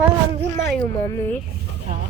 เขาทำขึ้นมาอยู่มามีครับ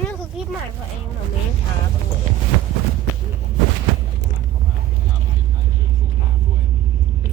นี่คือคลิปใหม่ของเองมามีครับ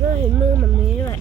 ก็เห็นมือมามีด้วย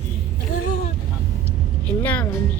เห็นหน้ามามี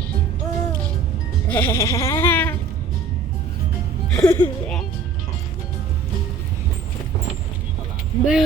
เบ้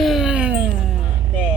แต่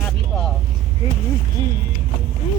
อะพี่พอ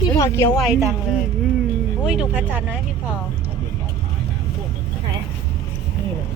พี่พอเคี้ยวไวจังเลยอุ้ยดูพระจันทร์นะพี่พอไหนนี่เลย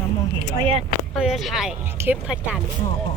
น้ำมองเห็นเหรอเขาจะเขาจะถ่ายคลิปพระจันทร์อ๋ออ๋อ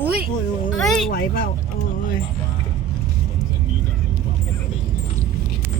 อุ้ยโอ้ยโอ้ยเอ้โอ้ยยไหวเปล่าโอ้ย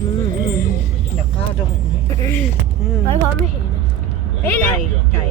อืมอืมเดี๋ยวข้าวจะหุงอืมไม่เพราะไม่เห็นนะเฮ้ยไก่ไก่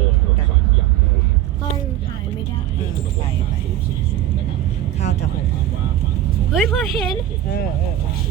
เฮ้ยพ่อเห็น เออเออเออ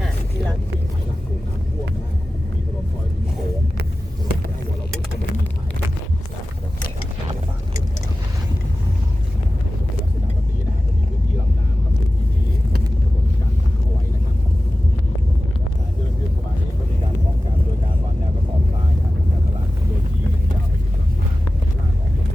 อะที่รัก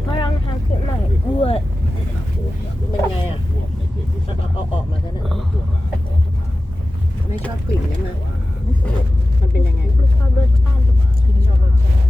พ่อลองทำคลิปใหม่ด้วย เป็นไงอะเอาเอาออกมาแล้วนะไม่ช อบกลิ่นใช่ไหมมันเป็นยังไงไม่ชอบรสชาติไม่ชอบรสชาติ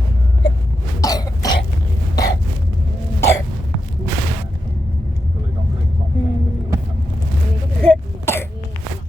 อืม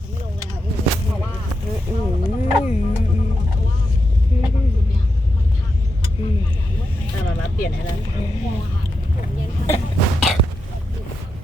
ไม่ลงเลยค่ะพี่เพราะว่าอืมอืมอืมอืมอะมามาเปลี่ยนให้แล้ว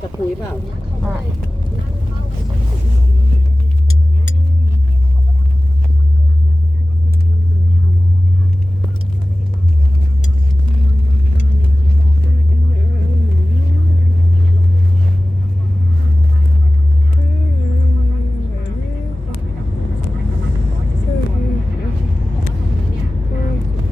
จะคุยเปล่าอะ